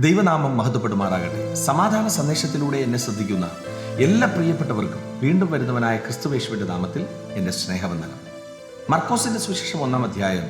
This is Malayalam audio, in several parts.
ദൈവനാമം മഹത്വപ്പെടുമാറാകട്ടെ. സമാധാന സന്ദേശത്തിലൂടെ എന്നെ ശ്രദ്ധിക്കുന്ന എല്ലാ പ്രിയപ്പെട്ടവർക്കും വീണ്ടും വരുന്നവനായ ക്രിസ്തുവേശുവിന്റെ നാമത്തിൽ എന്റെ സ്നേഹവന്ദനം. മർക്കോസിന്റെ സുശേഷം ഒന്നാം അധ്യായം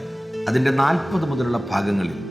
അതിന്റെ നാൽപ്പത് മുതലുള്ള ഭാഗങ്ങളിൽ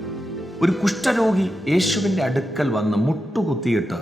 ഒരു കുഷ്ഠരോഗി യേശുവിന്റെ അടുക്കൽ വന്ന് മുട്ടുകുത്തിയിട്ട്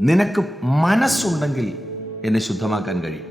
നിനക്ക് മനസ്സുണ്ടെങ്കിൽ എന്നെ ശുദ്ധമാക്കാൻ കഴിയും.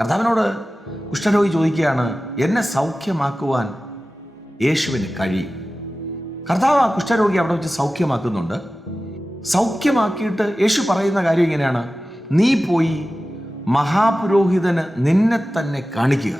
കർത്താവിനോട് കുഷ്ഠരോഗി ചോദിക്കുകയാണ് എന്നെ സൗഖ്യമാക്കുവാൻ യേശുവിന് കഴിയും. കർത്താവ് ആ കുഷ്ഠരോഗി അവിടെ വെച്ച് സൗഖ്യമാക്കുന്നുണ്ട്. സൗഖ്യമാക്കിയിട്ട് യേശു പറയുന്ന കാര്യം ഇങ്ങനെയാണ്. നീ പോയി മഹാപുരോഹിതന് നിന്നെ തന്നെ കാണിക്കുക.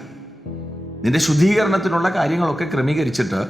നിന്റെ ശുദ്ധീകരണത്തിനുള്ള കാര്യങ്ങളൊക്കെ ക്രമീകരിച്ചിട്ട്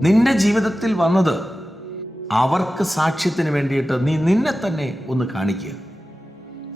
നിന്റെ ജീവിതത്തിൽ വന്നത് അവർക്ക് സാക്ഷ്യത്തിന് വേണ്ടിയിട്ട് നീ നിന്നെ തന്നെ ഒന്ന് കാണിക്കുക.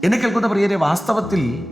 എന്നെ കേൾക്കുന്ന പ്രിയരെ വാസ്തവത്തിൽ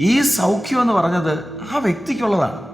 ഈ സൗഖ്യം എന്ന് പറഞ്ഞത് ആ വ്യക്തിക്കുള്ളതാണ്.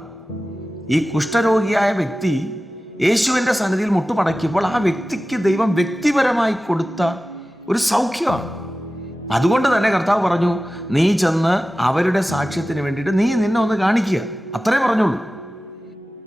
ഈ കുഷ്ഠരോഗിയായ വ്യക്തി യേശുവിന്റെ സന്നിധിയിൽ മുട്ടുമടക്കിയപ്പോൾ ആ വ്യക്തിക്ക് ദൈവം വ്യക്തിപരമായി കൊടുത്ത ഒരു സൗഖ്യമാണ്. അതുകൊണ്ട് തന്നെ കർത്താവ് പറഞ്ഞു നീ ചെന്ന് അവരുടെ സാക്ഷ്യത്തിന് വേണ്ടിയിട്ട് നീ നിന്നെ ഒന്ന് കാണിക്കുക. അത്രേ പറഞ്ഞുള്ളൂ.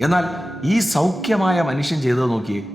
എന്നാൽ ഈ സൗഖ്യമായ മനുഷ്യൻ ചെയ്തത് നോക്കിയേ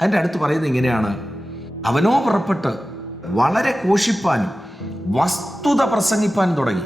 അതിന്റെ അടുത്ത് പറയുന്നത് ഇങ്ങനെയാണ്. അവനോ പുറപ്പെട്ട് വളരെ കോഷിപ്പാനും വസ്തുത പ്രസംഗിപ്പാൻ തുടങ്ങി.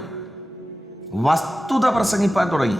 വസ്തുത പ്രസംഗിപ്പാൻ തുടങ്ങി.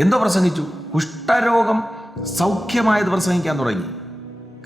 എന്തോ പ്രസംഗിച്ചു? കുഷ്ഠരോഗം സൗഖ്യമായത് പ്രസംഗിക്കാൻ തുടങ്ങി.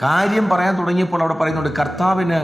കാര്യം പറയാൻ തുടങ്ങിയപ്പോൾ അവിടെ പറയുന്നുണ്ട് കർത്താവിന്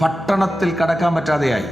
പട്ടണത്തിൽ കടക്കാൻ പറ്റാതെയായി.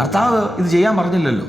കർത്താവ് ഇത് ചെയ്യാൻ പറഞ്ഞില്ലല്ലോ.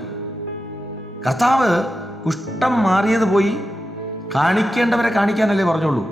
കർത്താവ് കുഷ്ഠം മാറിയത് പോയി കാണിക്കേണ്ടവരെ കാണിക്കാനല്ലേ പറഞ്ഞുള്ളൂ.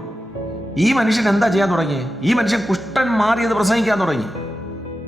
ഈ മനുഷ്യൻ എന്താ ചെയ്യാൻ തുടങ്ങി? ഈ മനുഷ്യൻ കുഷ്ഠൻ മാറിയത് പ്രസംഗിക്കാൻ തുടങ്ങി.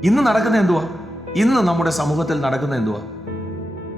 ഇന്ന് നടക്കുന്ന എന്തുവാ? ഇന്ന് നമ്മുടെ സമൂഹത്തിൽ നടക്കുന്ന എന്തുവാ?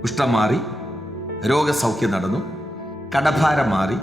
കുഷ്ഠം മാറി രോഗസൗഖ്യം നടന്നു കടഭാരം മാറി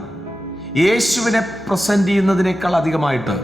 യേശുവിനെ പ്രസന്റ് ചെയ്യുന്നതിനേക്കാൾ അധികമായിട്ട്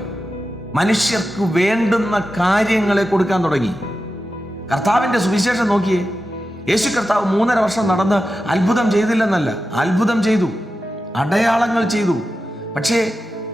മനുഷ്യർക്ക് വേണ്ടുന്ന കാര്യങ്ങളെ കൊടുക്കാൻ തുടങ്ങി. കർത്താവിന്റെ സുവിശേഷം നോക്കിയേ. യേശു കർത്താവ് മൂന്നര വർഷം നടന്ന് അത്ഭുതം ചെയ്തില്ലെന്നല്ല അത്ഭുതം ചെയ്തു അടയാളങ്ങൾ ചെയ്തു. പക്ഷേ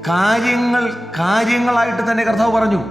കാര്യങ്ങൾ കാര്യങ്ങളായിട്ട് തന്നെ കർത്താവ് പറഞ്ഞു.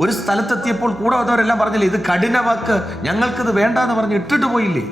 ഒരു സ്ഥലത്തെത്തിയപ്പോൾ കൂടെ വന്നവരെല്ലാം പറഞ്ഞില്ലേ ഇത് കഠിന വാക്ക് ഞങ്ങൾക്കിത് വേണ്ടാന്ന് പറഞ്ഞ് ഇട്ടിട്ട് പോയില്ലേ?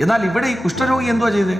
എന്നാൽ ഇവിടെ ഈ കുഷ്ഠരോഗി എന്തുവാ ചെയ്തേ?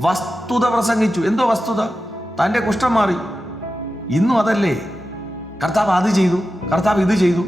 വസ്തുത പ്രസംഗിച്ചു. എന്തോ വസ്തുത? തന്റെ കുഷ്ഠം മാറി. ഇന്നും അതല്ലേ? കർത്താവ് അത് ചെയ്തു. കർത്താവ് ഇത് ചെയ്തു.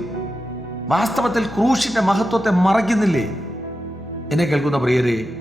വാസ്തവത്തിൽ ക്രൂശിന്റെ മഹത്വത്തെ മറയ്ക്കുന്നില്ലേ? എന്നെ കേൾക്കുന്ന പ്രിയരെ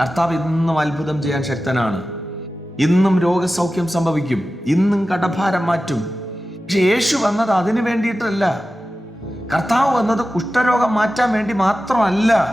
കർത്താവ് ഇന്നും അത്ഭുതം ചെയ്യാൻ ശക്തനാണ്. ഇന്നും രോഗസൗഖ്യം സംഭവിക്കും. ഇന്നും കടഭാരം മാറ്റും. പക്ഷെ യേശു വന്നത് അതിനു വേണ്ടിയിട്ടല്ല. കർത്താവ് വന്നത് കുഷ്ഠരോഗം മാറ്റാൻ വേണ്ടി മാത്രമല്ല.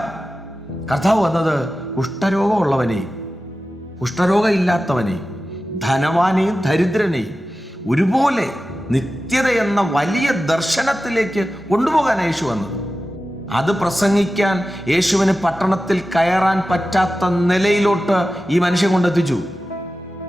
കർത്താവ് വന്നത് കുഷ്ഠരോഗമുള്ളവനെ കുഷ്ഠരോഗം ഇല്ലാത്തവനെ ധനവാനെയും ദരിദ്രനെയും ഒരുപോലെ നിത്യത എന്ന വലിയ ദർശനത്തിലേക്ക് കൊണ്ടുപോകാൻ യേശു വന്നത്. അത് പ്രസംഗിക്കാൻ യേശുവിന് പട്ടണത്തിൽ കയറാൻ പറ്റാത്ത നിലയിലോട്ട് ഈ മനുഷ്യൻ കൊണ്ടെത്തിച്ചു.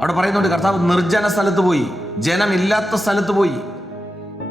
അവിടെ പറയുന്നുണ്ട് കർത്താവ് നിർജന സ്ഥലത്ത് പോയി ജനമില്ലാത്ത സ്ഥലത്ത് പോയി.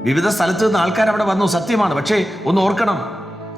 വിവിധ സ്ഥലത്ത് നിന്ന് ആൾക്കാർ അവിടെ വന്നു സത്യമാണ്. പക്ഷേ ഒന്ന് ഓർക്കണം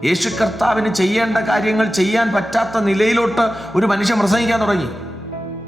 യേശു കർത്താവിന് ചെയ്യേണ്ട കാര്യങ്ങൾ ചെയ്യാൻ പറ്റാത്ത നിലയിലോട്ട് ഒരു മനുഷ്യൻ പ്രസംഗിക്കാൻ തുടങ്ങി.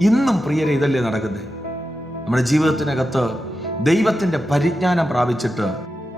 ഇന്നും പ്രിയരെ ഇതല്ലേ നടക്കുന്നത് നമ്മുടെ ജീവിതത്തിനകത്ത് ദൈവത്തിന്റെ പരിജ്ഞാനം പ്രാപിച്ചിട്ട്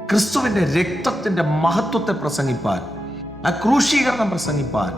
ക്രിസ്തുവിന്റെ രക്തത്തിന്റെ മഹത്വത്തെ പ്രസംഗിപ്പാൻ ആ ക്രൂശീകരണം പ്രസംഗിപ്പാൻ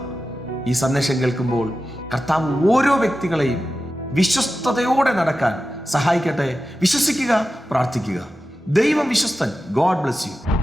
ഈ സന്ദേശം കേൾക്കുമ്പോൾ കർത്താവ് ഓരോ വ്യക്തികളെയും വിശ്വസ്തയോടെ നടക്കാൻ സഹായിക്കട്ടെ. വിശ്വസിക്കുക പ്രാർത്ഥിക്കുക. ദൈവം വിശ്വസ്തൻ. God bless you.